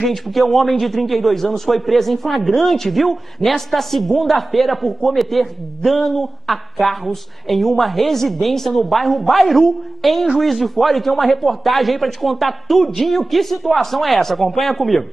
Gente, porque um homem de 32 anos foi preso em flagrante, viu? Nesta segunda-feira por cometer dano a carros em uma residência no bairro Bairu, em Juiz de Fora. E tem uma reportagem aí para te contar tudinho que situação é essa. Acompanha comigo.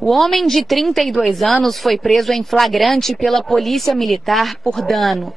O homem de 32 anos foi preso em flagrante pela Polícia Militar por dano.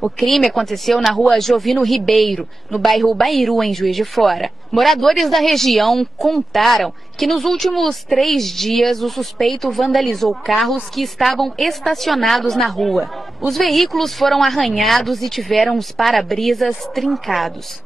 O crime aconteceu na rua Jovino Ribeiro, no bairro Bairu, em Juiz de Fora. Moradores da região contaram que nos últimos três dias o suspeito vandalizou carros que estavam estacionados na rua. Os veículos foram arranhados e tiveram os para-brisas trincados.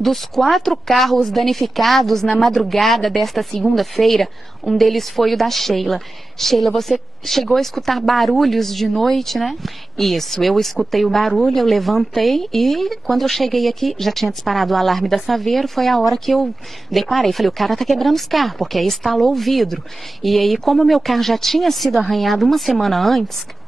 Dos quatro carros danificados na madrugada desta segunda-feira, um deles foi o da Sheila. Sheila, você chegou a escutar barulhos de noite, né? Isso, eu escutei o barulho, eu levantei e quando eu cheguei aqui, já tinha disparado o alarme da Saveiro, foi a hora que eu deparei. Falei, o cara tá quebrando os carros, porque aí instalou o vidro. E aí, como meu carro já tinha sido arranhado uma semana antes,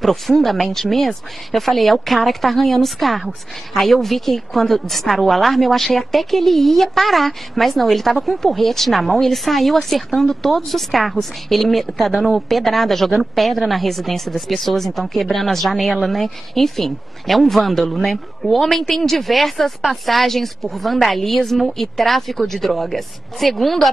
profundamente mesmo, eu falei, é o cara que tá arranhando os carros. Aí eu vi que quando disparou o alarme, eu achei até que ele ia parar. Mas não, ele tava com um porrete na mão e ele saiu acertando todos os carros. Ele tá dando pedrada, jogando pedra na residência das pessoas, então quebrando as janelas, né? Enfim, é um vândalo, né? O homem tem diversas passagens por vandalismo e tráfico de drogas. Segundo a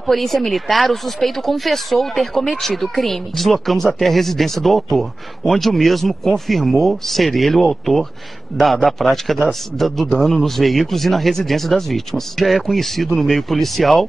polícia militar, o suspeito confessou ter cometido o crime. Deslocamos até a residência do autor, onde o mesmo confirmou ser ele o autor da, da prática das, da, do dano nos veículos e na residência das vítimas. Já é conhecido no meio policial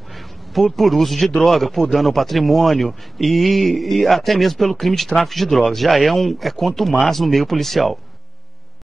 por, por, uso de droga, por dano ao patrimônio e, e, até mesmo pelo crime de tráfico de drogas. Já é um é mais no meio policial.